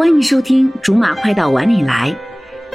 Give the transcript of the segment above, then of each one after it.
欢迎收听《竹马快到碗里来》，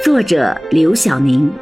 作者刘晓宁，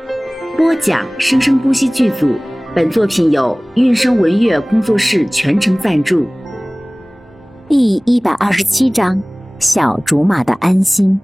播讲生生不息剧组。本作品由韵声文乐工作室全程赞助。第一百二十七章：小竹马的安心。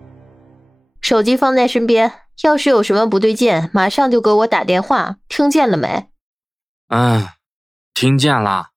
手机放在身边，要是有什么不对劲，马上就给我打电话，听见了没？嗯，听见了。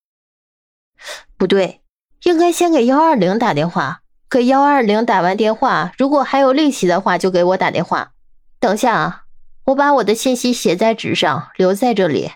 不对，应该先给幺二零打电话。给幺二零打完电话，如果还有力气的话，就给我打电话。等下啊，我把我的信息写在纸上，留在这里，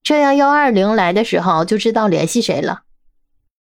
这样幺二零来的时候就知道联系谁了。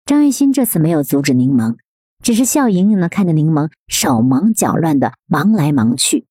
张玉新这次没有阻止柠檬，只是笑盈盈的看着柠檬手忙脚乱的忙来忙去，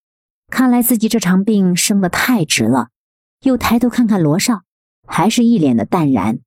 看来自己这场病生的太值了。又抬头看看罗少，还是一脸的淡然。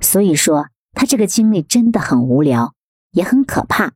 所以说，他这个经历真的很无聊，也很可怕。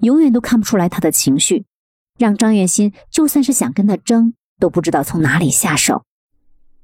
永远都看不出来他的情绪，让张月心就算是想跟他争，都不知道从哪里下手。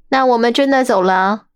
那我们真的走了？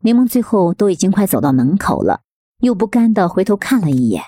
柠檬最后都已经快走到门口了，又不甘的回头看了一眼。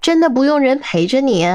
真的不用人陪着你？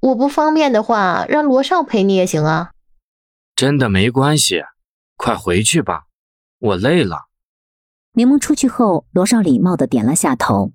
我不方便的话，让罗少陪你也行啊。真的没关系，快回去吧，我累了。柠檬出去后，罗少礼貌的点了下头，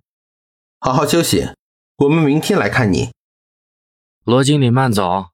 好好休息。我们明天来看你，罗经理慢走。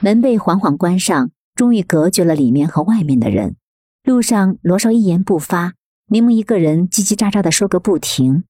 门被缓缓关上，终于隔绝了里面和外面的人。路上，罗少一言不发，柠檬一个人叽叽喳喳的说个不停。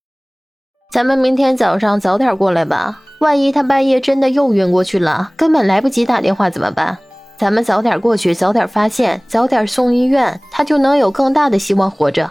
咱们明天早上早点过来吧，万一他半夜真的又晕过去了，根本来不及打电话怎么办？咱们早点过去，早点发现，早点送医院，他就能有更大的希望活着。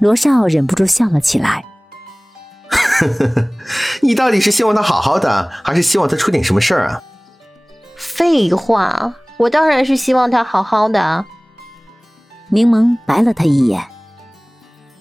罗少忍不住笑了起来。你到底是希望他好好的，还是希望他出点什么事儿啊？废话，我当然是希望他好好的。柠檬白了他一眼，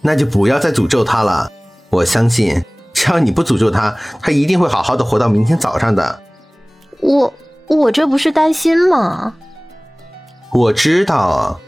那就不要再诅咒他了。我相信，只要你不诅咒他，他一定会好好的活到明天早上的。我我这不是担心吗？我知道。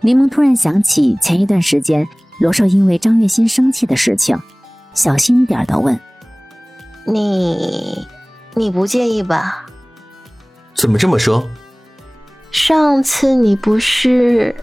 柠檬突然想起前一段时间罗少因为张月心生气的事情。小心一点的问：“你，你不介意吧？怎么这么说？上次你不是……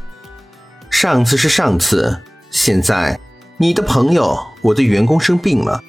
上次是上次，现在你的朋友，我的员工生病了，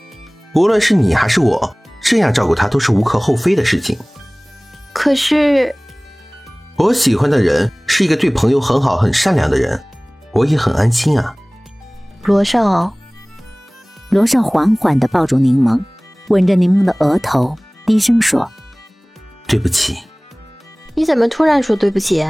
无论是你还是我，这样照顾他都是无可厚非的事情。可是，我喜欢的人是一个对朋友很好、很善良的人，我也很安心啊。”罗少。罗少缓缓的抱住柠檬，吻着柠檬的额头，低声说：“对不起。”你怎么突然说对不起？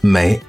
没。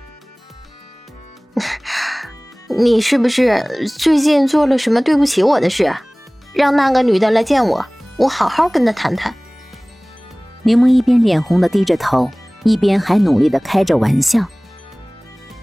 你是不是最近做了什么对不起我的事？让那个女的来见我，我好好跟她谈谈。柠檬一边脸红的低着头，一边还努力的开着玩笑。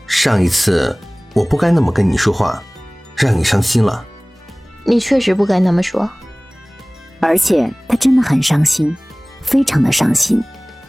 上一次我不该那么跟你说话，让你伤心了。你确实不该那么说，而且他真的很伤心，非常的伤心。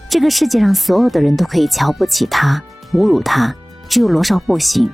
这个世界上所有的人都可以瞧不起他、侮辱他，只有罗少不行，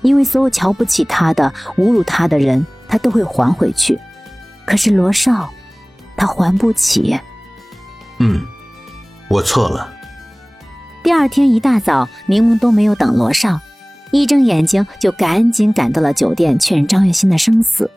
因为所有瞧不起他的、侮辱他的人，他都会还回去。可是罗少，他还不起。嗯，我错了。第二天一大早，柠檬都没有等罗少，一睁眼睛就赶紧赶到了酒店，确认张月心的生死。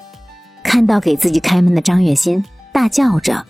看到给自己开门的张月心，大叫着：“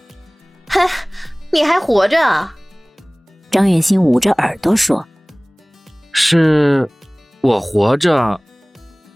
嗨，你还活着？”张月心捂着耳朵说：“是，我活着。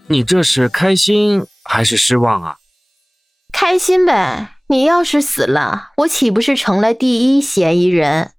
你这是开心还是失望啊？”“开心呗！你要是死了，我岂不是成了第一嫌疑人？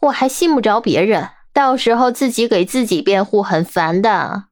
我还信不着别人，到时候自己给自己辩护，很烦的。”“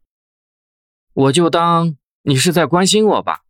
我就当你是在关心我吧。”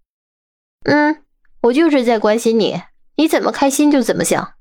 嗯，我就是在关心你，你怎么开心就怎么想。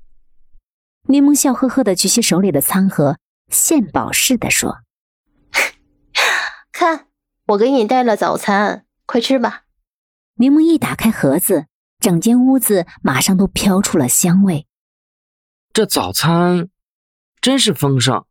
柠檬笑呵呵的举起手里的餐盒，献宝似的说：“看，我给你带了早餐，快吃吧。”柠檬一打开盒子，整间屋子马上都飘出了香味。这早餐真是丰盛。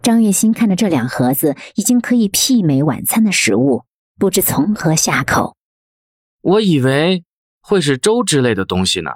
张月心看着这两盒子已经可以媲美晚餐的食物，不知从何下口。我以为会是粥之类的东西呢。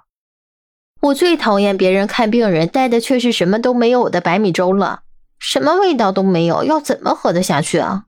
我最讨厌别人看病人带的却是什么都没有的白米粥了，什么味道都没有，要怎么喝得下去啊？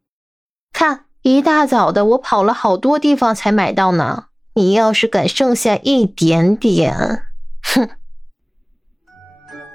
看，一大早的，我跑了好多地方才买到呢。你要是敢剩下一点点，哼！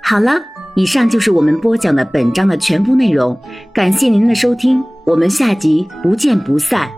好了，以上就是我们播讲的本章的全部内容，感谢您的收听，我们下集不见不散。